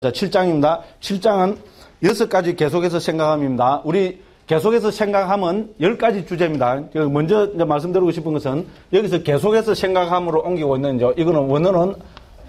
자, 7장입니다. 7장은 여섯 가지 계속해서 생각함입니다. 우리 계속해서 생각하면 열 가지 주제입니다. 먼저 말씀드리고 싶은 것은 여기서 계속해서 생각함으로 옮기고 있는 이제 이거는 원어는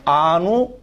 아누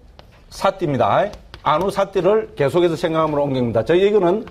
사띠입니다. 아누 사띠를 계속해서 생각함으로 옮깁니다. 저희 이거는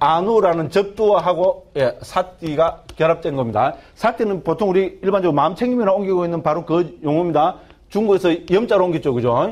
아누라는 접두어하고 예, 사띠가 결합된 겁니다. 사띠는 보통 우리 일반적으로 마음 챙김이나 옮기고 있는 바로 그 용어입니다. 중국에서 염자로 옮겼죠, 그죠?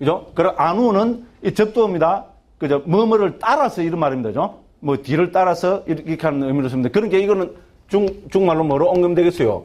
그죠? 그럼 아누는 이 접두어입니다. 그죠? 뭐뭐를 따라서 이런 말입니다. 그죠? 뭐 뒤를 따라서 이렇게 하는 의미로 씁니다. 그러니까 이거는 중, 중말로 뭐로 옮기면 되겠어요?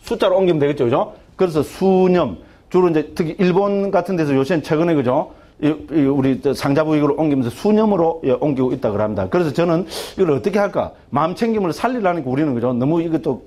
숫자로 옮기면 되겠죠. 그죠? 그래서 수념. 주로 이제 특히 일본 같은 데서 요새는 최근에 그죠? 이, 이 우리 상자부 이걸 옮기면서 수념으로 예, 옮기고 있다 그럽니다. 그래서 저는 이걸 어떻게 할까? 마음 챙김을 살리려니까 우리는 그죠? 너무 이것도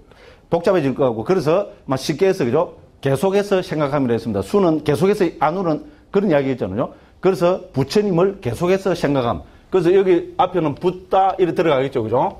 복잡해질 것 같고 그래서 막 쉽게 해서 그죠? 계속해서 생각하면 했습니다. 수는 계속해서 안으로는 그런 이야기 했잖아요. 그래서 부처님을 계속해서 생각함. 그래서 여기 앞에는 붓다 이렇게 들어가겠죠. 그죠?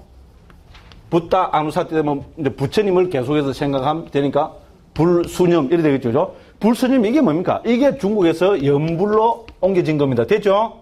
붓다 아무사때 되면 이제 부처님을 계속해서 생각함 되니까 불수념 이렇게 되겠죠. 그죠? 불수념 이게 뭡니까? 이게 중국에서 연불로 옮겨진 겁니다. 됐죠?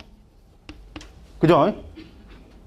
그죠?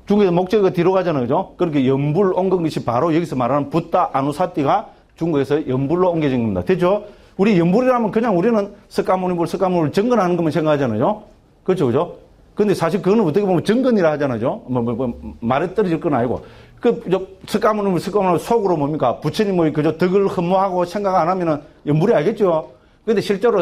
중국에서 목적어가 뒤로 가잖아요. 그죠? 그렇게 연불 옮긴 것이 바로 여기서 말하는 붓다 아누사띠가 중국에서 연불로 옮겨진 겁니다. 됐죠? 우리 연불이라면 그냥 우리는 석가모니불, 석가모니불 정건하는 것만 생각하잖아요. 그렇죠, 그죠? 근데 사실 그거는 어떻게 보면 정건이라 하잖아요. 뭐, 뭐, 뭐 말에 떨어질 건 아니고. 그, 석가모니불, 석가모니불 속으로 뭡니까? 부처님의 그저 덕을 흠모하고 생각 안 하면은 연불이 알겠죠? 근데 실제로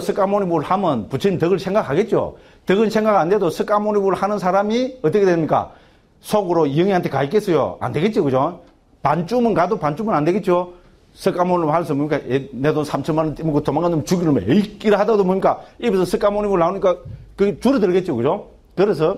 석가모니불 하면 부처님 덕을 생각하겠죠? 덕은 생각 안 돼도 석가모니불 하는 사람이 어떻게 됩니까? 속으로 이영이한테 가 있겠어요? 안 되겠죠, 그죠? 반쯤은 가도 반쯤은 안 되겠죠? 석가모니를 할수 뭡니까? 내 돈 3천만 원 떼먹고 도망가면 죽이려면 에이끼를 하다도 뭡니까? 입에서 석가모니를 나오니까 그게 줄어들겠죠, 그죠? 그래서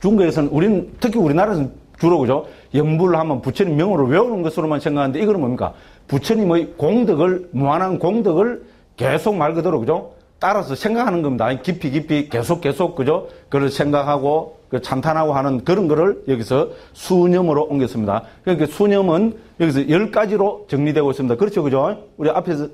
중국에서는 우리는 특히 우리나라에서는 주로 그죠? 영불을 하면 부처님 명으로 외우는 것으로만 생각하는데 이거는 뭡니까? 부처님의 공덕을 무한한 공덕을 계속 말 그대로 그죠? 따라서 생각하는 겁니다. 깊이 깊이 계속 계속 그죠? 그걸 생각하고 그 찬탄하고 하는 그런 거를 여기서 수념으로 옮겼습니다. 그러니까 수념은 여기서 열 가지로 정리되고 있습니다. 그렇죠, 그죠? 우리 앞에서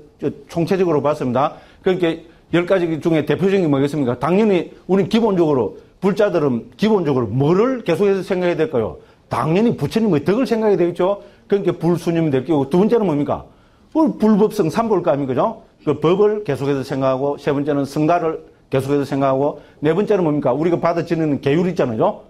총체적으로 봤습니다. 그러니까 열 가지 중에 대표적인 게 뭐겠습니까? 당연히 우리는 기본적으로 불자들은 기본적으로 뭐를 계속해서 생각해야 될까요? 당연히 부처님의 덕을 생각해야 되겠죠. 그러니까 불수념이 될 거고 두 번째는 뭡니까? 불법성 삼볼감이 그죠? 그 법을 계속해서 생각하고 세 번째는 성가를 계속해서 생각하고 네 번째는 뭡니까? 우리가 받아지는 계율 있잖아요.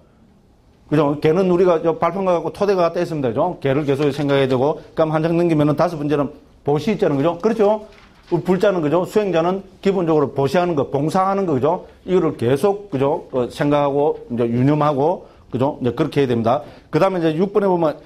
그죠? 개는 우리가 발판과 갖고 토대가 갖다 있습니다. 그죠? 개를 계속 생각해야 되고, 그럼 한 장 넘기면은 다섯 번째는 보시 있잖아요. 그죠? 그렇죠? 불자는 그죠? 수행자는 기본적으로 보시하는 거, 봉사하는 거, 그죠? 이거를 계속, 그죠? 어, 생각하고, 이제 유념하고, 그죠? 이제 그렇게 해야 됩니다. 그 다음에 이제 6번에 보면,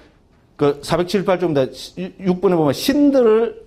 그 478조입니다. 6번에 보면 신들을,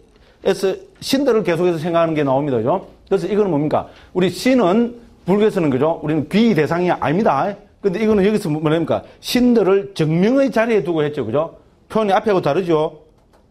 신들을 계속해서 생각하는 게 나옵니다. 그죠? 그래서 이거는 뭡니까? 우리 신은 불교에서는 그죠? 우리는 귀 대상이 아닙니다. 근데 이거는 여기서 뭐랍니까? 신들을 정명의 자리에 두고 했죠. 그죠? 표현이 앞에하고 다르죠?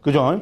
그죠?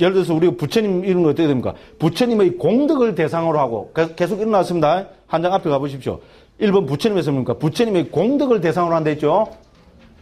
예를 들어서 우리가 부처님 이런 거 어떻게 됩니까? 부처님의 공덕을 대상으로 하고 계속 일어났습니다. 한 장 앞에 가보십시오. 1번 부처님에서 뭡니까? 부처님의 공덕을 대상으로 한다 했죠?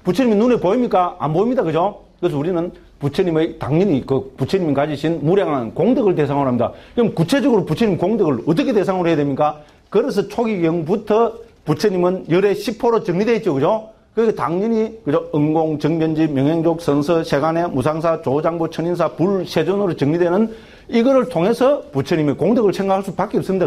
부처님이 눈에 보입니까? 안 보입니다. 그죠? 그래서 우리는 부처님의 당연히 그 부처님이 가지신 무량한 공덕을 대상으로 합니다. 그럼 구체적으로 부처님 공덕을 어떻게 대상으로 해야 됩니까? 그래서 초기경부터 부처님은 열의 10호로 정리되어 있죠. 그죠? 그게 당연히 그죠? 응공, 정변지, 명행족, 선서, 세간의 무상사, 조장부, 천인사, 불, 세존으로 정리되는 이거를 통해서 부처님의 공덕을 생각할 수밖에 없습니다.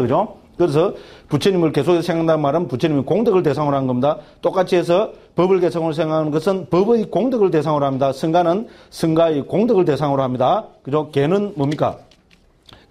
그죠? 그래서 부처님을 계속해서 생각한다는 말은 부처님의 공덕을 대상으로 한 겁니다. 똑같이 해서 법을 개성으로 생각하는 것은 법의 공덕을 대상으로 합니다. 성가는 성가의 공덕을 대상으로 합니다. 그죠? 개는 뭡니까?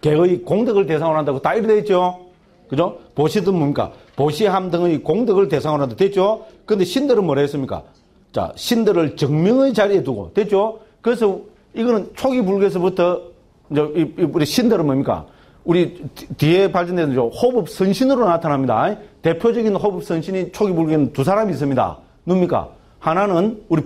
개의 공덕을 대상으로 한다고 다 되어 있죠? 그죠? 보시든 뭡니까? 보시함 등의 공덕을 대상으로 한다. 됐죠? 근데 신들은 뭐라 했습니까? 자, 신들을 정명의 자리에 두고. 됐죠? 그래서 이거는 초기 불교에서부터 이제 우리 신들은 뭡니까? 우리 뒤에 발전되는 호법 선신으로 나타납니다. 대표적인 호법 선신이 초기 불교에는 두 사람이 있습니다. 누굽니까? 하나는 우리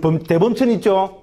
범, 대범천 있죠?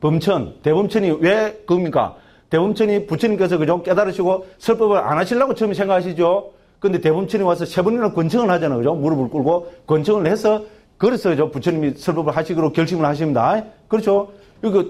범천. 대범천이 왜 그겁니까? 대범천이 부처님께서 그죠? 깨달으시고 설법을 안 하시려고 처음에 생각하시죠? 근데 대범천이 와서 세 번이나 권청을 하잖아요. 그죠? 무릎을 꿇고 권청을 해서 그래서 저 부처님이 설법을 하시기로 결심을 하십니다. 그렇죠? 이거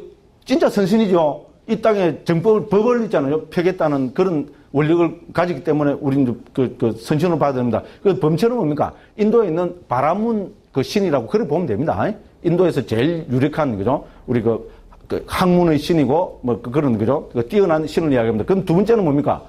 진짜 선신이죠. 이 땅에 정법을 법을 있잖아요. 펴겠다는 그런 원력을 가지기 때문에 우리는 그, 그 선신을 받아야 됩니다. 그 범처는 뭡니까? 인도에 있는 바라문 그 신이라고 그렇게 보면 됩니다. 인도에서 제일 유력한 그죠? 우리 그, 그 학문의 신이고 뭐그 그런 그죠? 그 뛰어난 신을 이야기합니다. 그럼 두 번째는 뭡니까?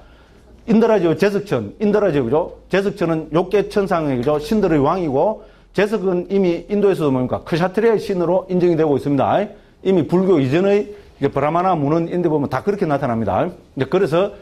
인드라죠 제석천, 인드라죠 그죠? 제석천은 욕계 천상의 그죠? 신들의 왕이고 제석은 이미 인도에서도 뭡니까? 크샤트리아의 신으로 인정이 되고 있습니다. 이미 불교 이전의 브라마나 문헌 인데 보면 다 그렇게 나타납니다. 그래서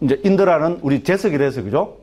이제 인드라는 우리 제석이라서 그죠?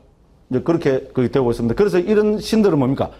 이제 그렇게 그게 되고 있습니다. 그래서 이런 신들은 뭡니까?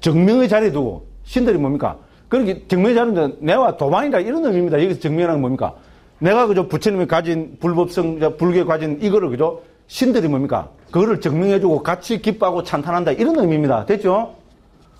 증명의 자리에 두고 신들이 뭡니까? 그렇게 증명의 자리는 내와 도망이다 이런 의미입니다. 여기서 증명이라는 뭡니까? 내가 그저 부처님이 가진 불법성 불교에 가진 이거를 그죠? 신들이 뭡니까? 그거를 증명해주고 같이 기뻐하고 찬탄한다 이런 의미입니다. 됐죠?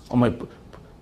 어머,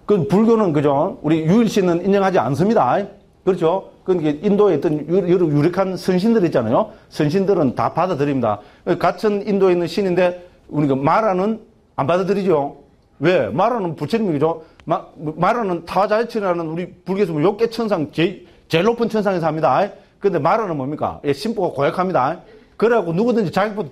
그 불교는 그죠? 우리 유일신은 인정하지 않습니다. 그렇죠? 그러니까 인도에 있던 여러 유력한 선신들 있잖아요. 선신들은 다 받아들입니다. 같은 인도에 있는 신인데 우리가 마라는 안 받아들이죠. 왜? 마라는 부처님이죠. 마, 마라는 타자이치라는 우리 불교에서 욕계 천상 제일, 제일 높은 천상에서 합니다. 근데 마라는 뭡니까? 예, 심보가 고약합니다. 그래갖고 누구든지 자기보다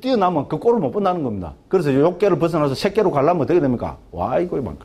뛰어나면 그 꼴을 못 본다는 겁니다. 그래서 욕계를 벗어나서 새끼로 가려면 어떻게 됩니까? 와, 이거 막,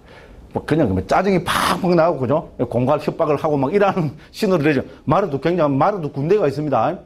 뭐 그냥 뭐 짜증이 팍팍 나고, 그죠? 공갈 협박을 하고 막 이러는 신호를 내죠. 마르도 굉장히, 마르도 군대가 있습니다.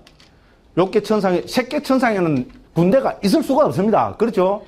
욕계 천상에, 새끼 천상에는 군대가 있을 수가 없습니다. 그렇죠?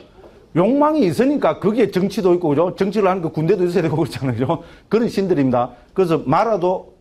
욕망이 있으니까 거기에 정치도 있고, 그죠? 정치를 하는 그 군대도 있어야 되고 그렇잖아요. 그죠? 그런 신들입니다. 그래서 마라도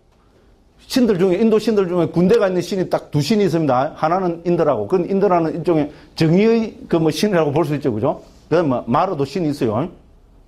신들 중에 인도 신들 중에 군대가 있는 신이 딱 두 신이 있습니다. 하나는 인도라고. 그건 인도라는 일종의 정의의 그 뭐 신이라고 볼 수 있죠, 그죠? 그다음 뭐 마라도 신이 있어요.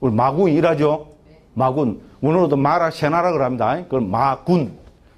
우리 마군이 일하죠. 마군. 원어로도 마라 세나라 그럽니다. 그걸 마군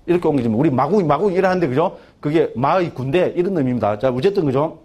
이렇게 옮기지만 우리 마군이 마군이 일하는데 그죠? 그게 마의 군대 이런 의미입니다. 자 어쨌든 그죠?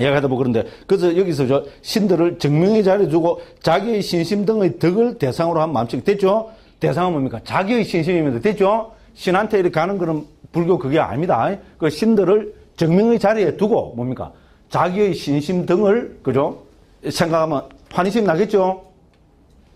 이야기하다 보고 그런데 그래서 여기서 저 신들을 증명의 자리에 두고 자기의 신심 등의 덕을 대상으로 한 마음씩 됐죠? 대상은 뭡니까? 자기의 신심입니다. 됐죠? 신한테 이렇게 가는 거는 불교 그게 아닙니다. 그 신들을 정명의 자리에 두고 뭡니까? 자기의 신심 등을 그죠? 생각하면 환희심 나겠죠?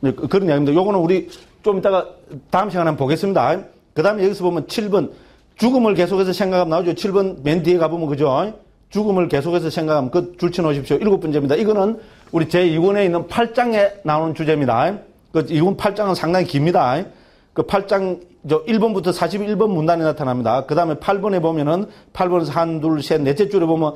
네, 그, 그런 이야기입니다. 요거는 우리 좀 이따가 다음 시간에 한번 보겠습니다. 그 다음에 여기서 보면 7번 죽음을 계속해서 생각하면 나오죠. 7번 맨 뒤에 가보면 그죠? 죽음을 계속해서 생각하면 그 줄쳐 놓으십시오. 일곱 번째입니다. 이거는 우리 제2권에 있는 8장에 나오는 주제입니다. 그 2권 8장은 상당히 깁니다. 그 8장 저 1번부터 41번 문단이 나타납니다. 그 다음에 8번에 보면은 8번에서 한, 둘, 셋, 넷째 줄에 보면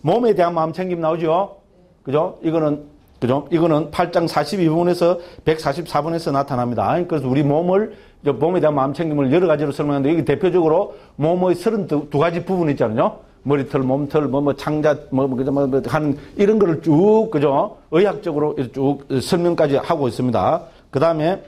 몸에 대한 마음 챙김 나오죠? 그죠? 이거는, 그죠? 이거는 8장 42번에서 144번에서 나타납니다. 그래서 우리 몸을, 몸에 대한 마음 챙김을 여러 가지로 설명하는데 여기 대표적으로 몸의 32가지 부분 있잖아요. 머리털, 몸털, 뭐, 뭐, 창자, 뭐, 뭐, 뭐, 뭐, 한, 이런 거를 쭉, 그죠? 의학적으로 쭉 설명까지 하고 있습니다. 그 다음에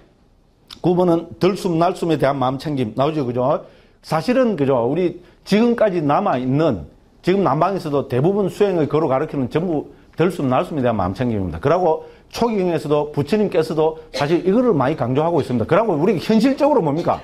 9번은 들숨, 날숨에 대한 마음 챙김. 나오죠, 그죠? 사실은, 그죠? 우리 지금까지 남아있는, 지금 남방에서도 대부분 수행의 거로 가르치는 전부 들숨, 날숨에 대한 마음 챙김입니다. 그러고 초기경에서도 부처님께서도 사실 이거를 많이 강조하고 있습니다. 그러고 우리 현실적으로 뭡니까?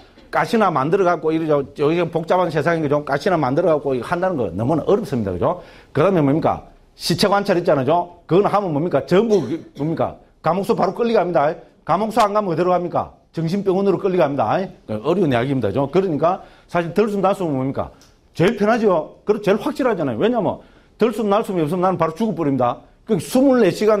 가시나 만들어갖고, 이러죠. 여기 복잡한 세상인 거죠. 가시나 만들어갖고 한다는 거 너무나 어렵습니다. 그죠? 그 다음에 뭡니까? 시체 관찰 있잖아요. 그건 하면 뭡니까? 전부 뭡니까? 감옥소 바로 끌리갑니다. 감옥소 안 가면 어디로 갑니까? 정신병원으로 끌려갑니다. 어려운 이야기입니다. 그러니까 사실 덜숨 날숨은 뭡니까? 제일 편하죠. 그리고 제일 확실하잖아요. 왜냐면 덜숨 날숨이 없으면 나는 바로 죽어버립니다. 그 24시간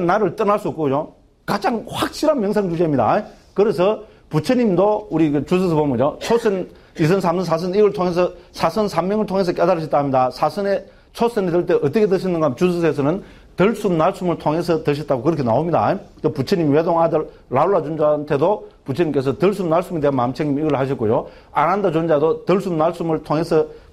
나를 떠날 수 없고 요. 가장 확실한 명상 주제입니다. 그래서 부처님도 우리 그 주소서 보면 요. 초선, 이선, 삼선, 사선 이걸 통해서 사선, 삼명을 통해서 깨달으셨다 합니다. 사선에 초선이 될 때 어떻게 드셨는가 주소서에서는 덜숨 날숨을 통해서 드셨다고 그렇게 나옵니다. 그 부처님 외동 아들 라울라 존자한테도 부처님께서 덜숨 날숨에 대한 마음챙김 이걸 하셨고요. 아난다 존자도 덜숨 날숨을 통해서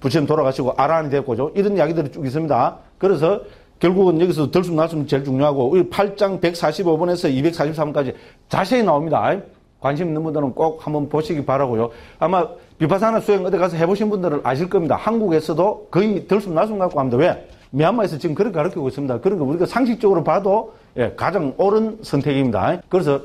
부처님 돌아가시고 아란이 됐고죠. 이런 이야기들이 쭉 있습니다. 그래서 결국은 여기서 덜숨 날숨이 제일 중요하고 8장 145번에서 243번까지 자세히 나옵니다. 관심 있는 분들은 꼭 한번 보시기 바라고요. 아마 비파사나 수행 어디 가서 해보신 분들은 아실 겁니다. 한국에서도 거의 덜숨 날숨 갖고 합니다. 왜? 미얀마에서 지금 그렇게 가르치고 있습니다. 그러니까 우리가 상식적으로 봐도 예, 가장 옳은 선택입니다. 그래서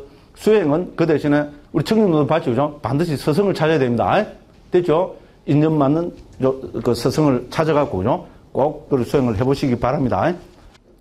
수행은 그 대신에 우리 청년들도 봤죠. 그죠? 반드시 서성을 찾아야 됩니다. 됐죠? 인연 맞는 그 서성을 찾아갖고, 그죠? 꼭그 수행을 해보시기 바랍니다.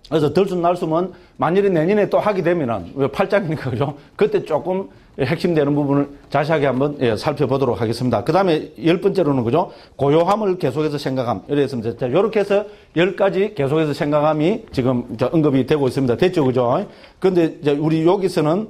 그래서 들숨 날숨은 만일에 내년에 또 하게 되면은 왜 팔짱이니까 그죠? 그때 조금 핵심되는 부분을 자세하게 한번 예, 살펴보도록 하겠습니다. 그 다음에 열 번째로는 그죠? 고요함을 계속해서 생각함. 이랬습니다. 자, 이렇게 해서 열 가지 계속해서 생각함이 지금 언급이 되고 있습니다. 됐죠? 그죠? 근데 우리 여기서는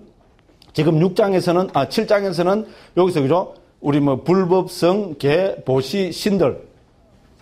지금 6장에서는, 아, 7장에서는 여기서 그죠? 우리 뭐 불법성, 개, 보시, 신들.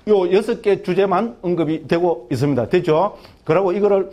요 여섯 개 주제만 언급이 되고 있습니다. 됐죠? 그리고 이거를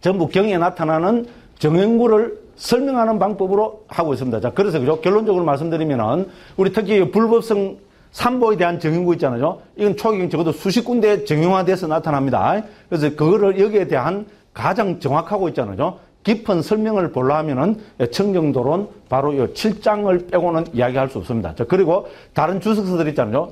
전부 경에 나타나는 정형구를 설명하는 방법으로 하고 있습니다. 자, 그래서 그죠? 결론적으로 말씀드리면은 우리 특히 불법성 삼보에 대한 정형구 있잖아요. 이건 초기 적어도 수십 군데 정형화돼서 나타납니다. 그래서 그거를 여기에 대한 가장 정확하고 있잖아요. 깊은 설명을 보려 하면은 청정도론 바로 이 7장을 빼고는 이야기할 수 없습니다. 자, 그리고 다른 주석서들 있잖아요.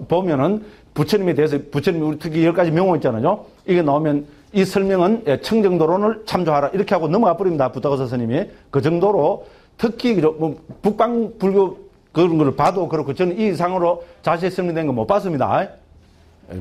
보면은 부처님에 대해서 부처님 우리 특히 열 가지 명호 있잖아요. 이게 나오면 이 설명은 청정도론을 참조하라 이렇게 하고 넘어가 버립니다. 부다거사 스님이 그 정도로 특히 뭐 북방 불교 그런 걸 봐도 그렇고 저는 이 이상으로 자세히 설명된 거 못 봤습니다.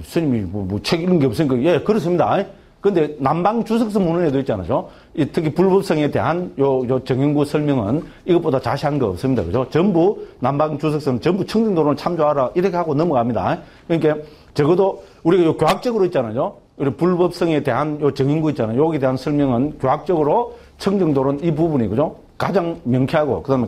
스님이 뭐, 뭐책 읽은 게 없으니까 예 그렇습니다. 근데 남방 주석서 문헌에도 있잖아요. 이 특히 불법성에 대한 요, 요 정형구 설명은 이것보다 자세한 거 없습니다. 그죠? 전부 남방 주석서는 전부 청정도론을 참조하라 이렇게 하고 넘어갑니다. 그러니까 적어도 우리가 요 교학적으로 있잖아요. 우리 불법성에 대한 요 정형구 있잖아요. 여기에 대한 설명은 교학적으로 청정도론 이 부분이 그죠? 가장 명쾌하고 그다음에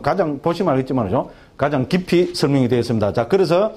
가장 보시면 알겠지만요. 가장 깊이 설명이 되어 있습니다. 자, 그래서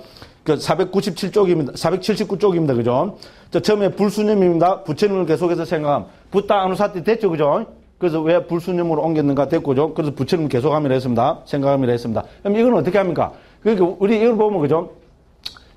그 497쪽입니다. 479쪽입니다. 그죠? 자, 처음에 불수념입니다. 부처님을 계속해서 생각함. 부타 아누사티 됐죠. 그죠? 그래서 왜 불수념으로 옮겼는가 됐고죠. 그래서 부처님을 계속함이라 했습니다. 생각함이라 했습니다. 그럼 이건 어떻게 합니까? 그러니까 우리 이걸 보면 그죠?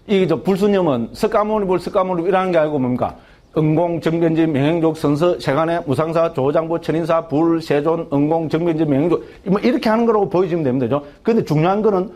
이 불수념은 석가모니불 석가모니 이라는 게 아니고 뭡니까? 응공, 정변지, 명행족, 선서, 세간의 무상사, 조장부, 천인사, 불, 세존, 응공, 정변지, 명행족. 뭐 이렇게 하는 거라고 보여지면 됩니다. 죠 근데 중요한 거는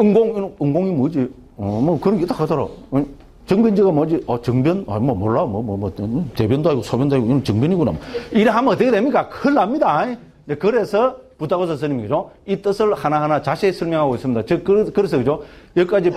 응공, 응공이 뭐지? 어, 뭐 그런 게딱 하더라. 어? 정변지가 뭐지? 어, 정변? 아, 뭐 몰라. 뭐, 뭐, 뭐, 대변도 아니고 소변도 아니고 이건 정변이구나. 이래 하면 어떻게 됩니까? 큰일 납니다. 그래서 부타고사 스님이 그죠? 이 뜻을 하나하나 자세히 설명하고 있습니다. 즉, 그래서 그죠? 여기까지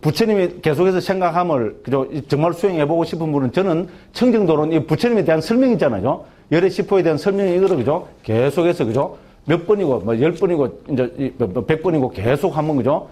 부처님이 계속해서 생각함을 그죠? 정말 수행해보고 싶은 분은 저는 청정도론 이 부처님에 대한 설명이 있잖아요. 열의 시포에 대한 설명이 이거로 그죠? 계속해서 그죠? 몇 번이고, 뭐, 열 번이고, 이제, 뭐, 뭐, 백 번이고 계속 한번 그죠?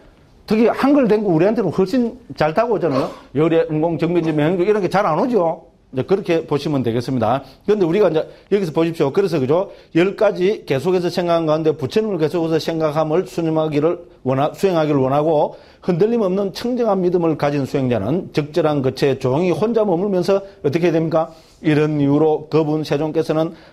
특히 한글 된 거 우리한테는 훨씬 잘 타고 오잖아요. 열의 응공, 정변지, 명행조 이런 게 잘 안 오죠. 그렇게 보시면 되겠습니다. 그런데 우리가 이제 여기서 보십시오. 그래서 그죠? 열 가지 계속해서 생각한 가운데 부처님을 계속해서 생각함을 수념하기를 원하, 수행하기를 원하고 흔들림 없는 청정한 믿음을 가진 수행자는 적절한 거체에 조용히 혼자 머물면서 어떻게 됩니까? 이런 이유로 그분 세종께서는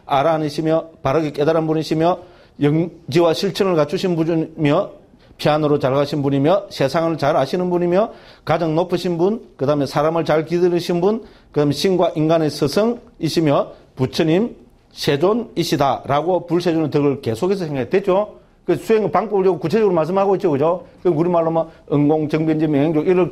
아라니시며 바르게 깨달은 분이시며 영지와 실천을 갖추신 분이며 피아노로 잘 가신 분이며 세상을 잘 아시는 분이며 가장 높으신 분, 그 다음에 사람을 잘 기다리신 분, 그 다음에 신과 인간의 스승이시며 부처님 세존이시다라고 불세존의 덕을 계속해서 생각했죠. 그 수행 방법을 구체적으로 말씀하고 있죠. 그죠? 그 우리말로 뭐 응공, 정변지, 명행조 이를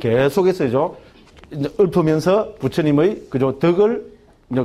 계속해서죠. 읊으면서 부처님의 그죠 덕을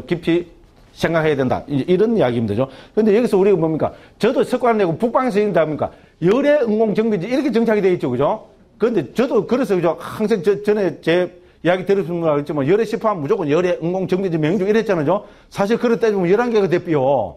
깊이 생각해야 된다. 이런 이야기입니다. 그런데 여기서 우리가 뭡니까? 저도 석관 내고 북방에서 있는다 합니까? 열의 응공정비지 이렇게 정착이 되어 있죠. 그죠? 그런데 저도 그래서 그죠? 항상 저, 전에 제 이야기 들으신 분 알겠지만 열의 시파하면 무조건 열의 응공정비지 명중 이랬잖아요. 사실 그럴 때면 11개가 대비요.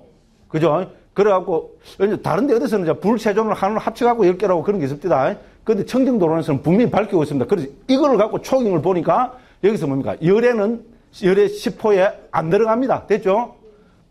그죠? 그래갖고, 다른 데 어디서는 이제 불세존을 하나 합쳐갖고 10개라고 그런 게 있습니다. 근데 청정도론에서는 분명히 밝히고 있습니다. 그래서 이거를 갖고 초경을 보니까 여기서 뭡니까? 열에는 열의 10호에 안 들어갑니다. 됐죠?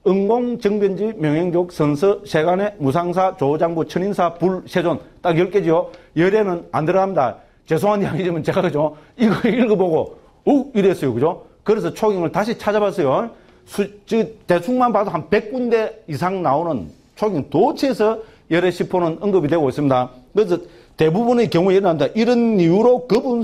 응공, 정변지, 명행족, 선서, 세간의 무상사, 조장부, 천인사, 불, 세존 딱 10개죠. 열에는 안 들어갑니다. 죄송한 이야기지만 제가 그죠? 이거 읽어보고 우 이랬어요. 그죠? 그래서 초경을 다시 찾아봤어요. 수, 저, 대충만 봐도 한 100군데 이상 나오는 초경 도체에서 열의 10호는 언급이 되고 있습니다. 그래서 대부분의 경우에 일어난다. 이런 이유로 그분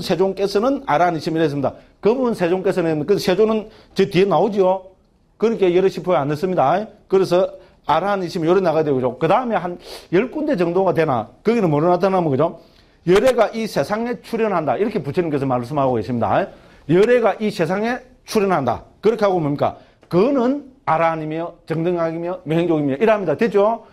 세종께서는 아라니심이라 했습니다. 그분 세종께서는 그 세종은 저 뒤에 나오죠. 그렇게 여러 시포에 안 넣습니다. 그래서 아라한이시면 열에 나가야 되고, 그 다음에 한 열 군데 정도가 되나, 거기는 뭐로 나타나면, 그죠? 열애가 이 세상에 출현한다. 이렇게 부처님께서 말씀하고 계십니다. 열애가 이 세상에 출현한다. 그렇게 하고 뭡니까? 그거는 아라한이며 정등학이며 명행족이며 이랍니다. 됐죠?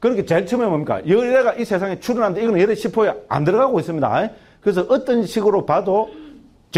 그렇게 제일 처음에 뭡니까? 열애가 이 세상에 출현한다. 이거는 열애 시포에 안 들어가고 있습니다. 그래서 어떤 식으로 봐도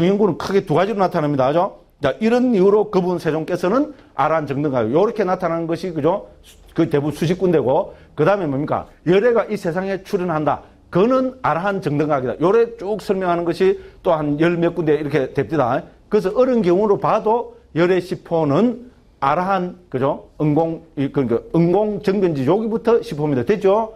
정형구는 크게 두 가지로 나타납니다. 그죠? 자, 이런 이유로 그분 세종께서는 아란 정등가요. 요렇게 나타나는 것이, 그죠? 수- 그 대부분 수십 군데고, 그 다음에 뭡니까? 열애가 이 세상에 출현한다. 그는 아라한 정등각이다. 요래 쭉 설명하는 것이 또 한 열 몇 군데 이렇게 됩니다. 그래서 어른 경우로 봐도 열애 시포는 아라한, 그죠? 이, 그러니까 응공 정변지 여기부터 시포입니다. 됐죠?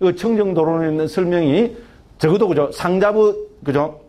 이 청정도론에 있는 설명이 적어도 그죠? 상자부, 그죠?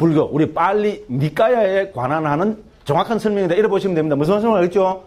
불교, 우리 빨리 니까야에 관한 하는 정확한 설명이다. 이래 보시면 됩니다. 무슨 말씀을 알겠죠?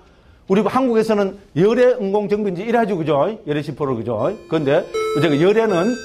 우리 한국에서는 열애 응공 정변지 이래가지고 그죠? 열애 시포를 그죠? 그런데 이제 열애는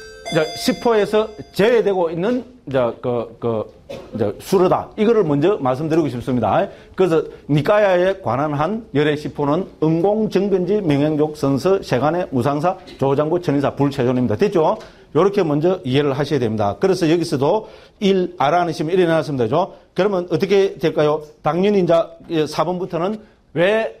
이제 시포에서 제외되고 있는 이제 그, 그, 이제 수르다. 이거를 먼저 말씀드리고 싶습니다. 그래서 니까야에 관한 한 열애 시포는 응공 정변지 명행족 선서 세간의 무상사 조장부 천인사 불체존입니다. 됐죠? 요렇게 먼저 이해를 하셔야 됩니다. 그래서 여기서도 일 알아내시면 나왔습니다. 죠 그러면 어떻게 될까요? 당연히 이제 4번부터는 왜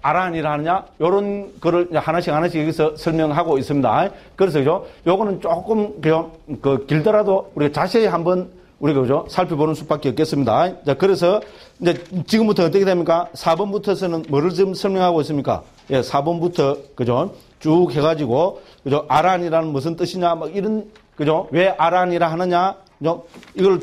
아란이라 하느냐? 요런 거를 하나씩 하나씩 여기서 설명하고 있습니다. 그래서 죠 요거는 조금 그, 그 길더라도 우리가 자세히 한번 우리가 그죠? 살펴보는 수밖에 없겠습니다. 자, 그래서 이제 지금부터 어떻게 됩니까? 4번부터서는 뭐를 지금 설명하고 있습니까? 예, 4번부터 그죠? 쭉 해가지고 그죠? 아란이라는 무슨 뜻이냐? 막 이런 그죠? 왜 아란이라 하느냐? 그죠? 이걸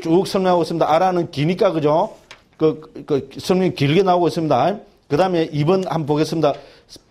쭉 설명하고 있습니다. 아란은 기니까 그죠? 그, 그 설명이 길게 나오고 있습니다. 그 다음에 2번 한번 보겠습니다.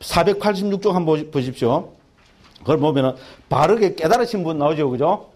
486쪽 한번 보십시오. 그걸 보면은 바르게 깨달으신 분 나오죠. 그죠?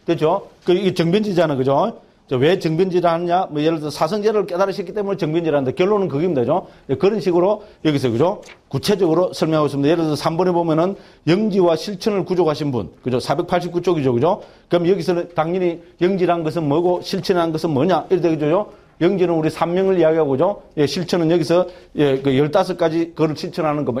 그죠? 그, 이게 정변지잖아. 그죠? 저왜 정변지를 하느냐? 뭐 예를 들어 사성제를 깨달으셨기 때문에 정변지를 하는데 결론은 그겁니다. 그죠? 예, 그런 식으로 여기서 그죠? 구체적으로 설명하고 있습니다. 예를 들어서 3번에 보면은 영지와 실천을 구족하신 분. 그죠? 489쪽이죠. 그죠? 그럼 여기서는 당연히 영지란 것은 뭐고 실천한 것은 뭐냐? 이렇게 되죠. 영지는 우리 삼명을 이야기하고 그죠? 예, 실천은 여기서 예, 그 15가지 그를 실천하는 것. 뭐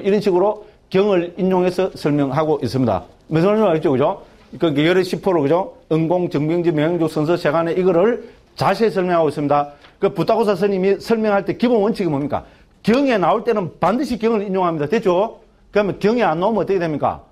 이런 식으로 경을 인용해서 설명하고 있습니다. 무슨 말인지 알죠? 그죠? 그 열의 10%로 그죠? 응공, 정병지, 명행조, 선서, 세간에 이거를 자세히 설명하고 있습니다. 그 부타고사 스님이 설명할 때 기본 원칙이 뭡니까? 경에 나올 때는 반드시 경을 인용합니다. 됐죠? 그러면 경에 안 나오면 어떻게 됩니까?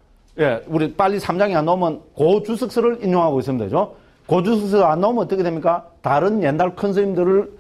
예, 우리 빨리 3장에 안 나오면 고주석서를 인용하고 있습니다. 그죠? 고주석서 안 나오면 어떻게 됩니까? 다른 옛날 큰 스님들을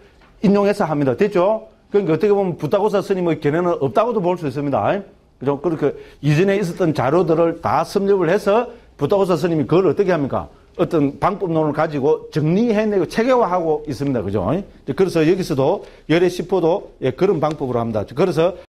인용해서 합니다. 됐죠? 그러니까 어떻게 보면 부타고사 스님의 견해는 없다고도 볼 수 있습니다. 그죠? 그렇게 이전에 있었던 자료들을 다 섭렵을 해서 부타고사 스님이 그걸 어떻게 합니까? 어떤 방법론을 가지고 정리해내고 체계화하고 있습니다. 그죠? 그래서 여기서도 열의 시포도 예, 그런 방법으로 합니다. 그래서